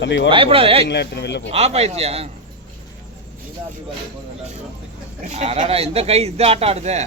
தம்பி பயப்படாத, வெளில போ. ஆஃப் ஆயிடுச்சியா? அடடா இந்த கை இந்த ஆட்டம் ஆடுதே.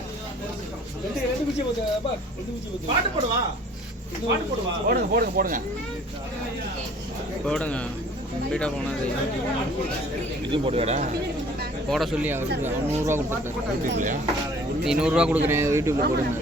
போடுங்க போடுங்க போடுங்க. போடுங்க. கம்ப்ளீட்டாக போனது. இதுவும் போடுவாடா போட சொல்லி அவருக்கு நூறுரூவா கொடுத்துருக்காரு யூடியூப்லையா? நீ நூறுரூவா கொடுக்குறேன் யூடியூப்பில் போடுங்க.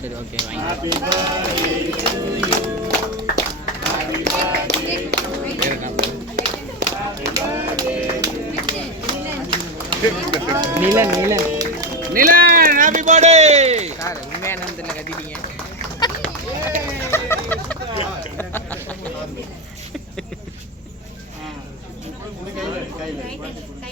சரி ஓகே வாங்கி Neelan Neelan. Nilan happy birthday sir உண்மையாக என்னன்னு தெரியல கத்திட்டீங்க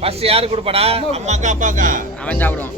ஃபர்ஸ்ட் யாரு கொடுப்பாடா? அம்மாக்கா அப்பாக்கா? அவன் சாப்பிடுவான்.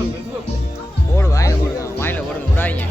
ஓடு போடு வாயில போடுங்க வாயில போடுங்க விடாதீங்க.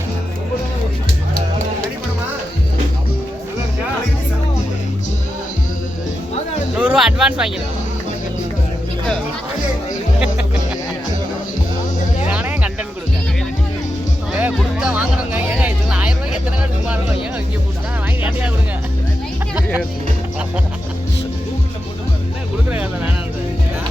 நூறுரூவா அட்வான்ஸ் வாங்கிடுங்க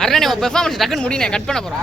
அண்ணா உன் பெர்ஃபார்மன்ஸ் டக்குன்னு முடினே கட் பண்ண போறோம்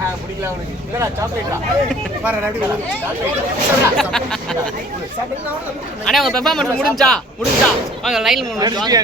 அண்ணா உங்க பெர்ஃபார்மன்ஸ் முடிஞ்சா முடிஞ்சா. வாங்க லைன்ல முடிஞ்சு வாங்க.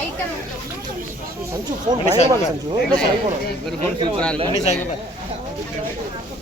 இந்த சஞ்சு ஃபோன் இருக்கு சஞ்சு. என்ன போனோம் ஒரு ஃபோன் சூப்பரா இருக்கு.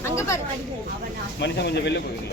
அங்க பாரு. மனுஷன் கொஞ்சம் வெளில போகுது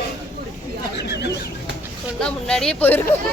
சொன்னா முன்னாடியே போயிருக்கோம்.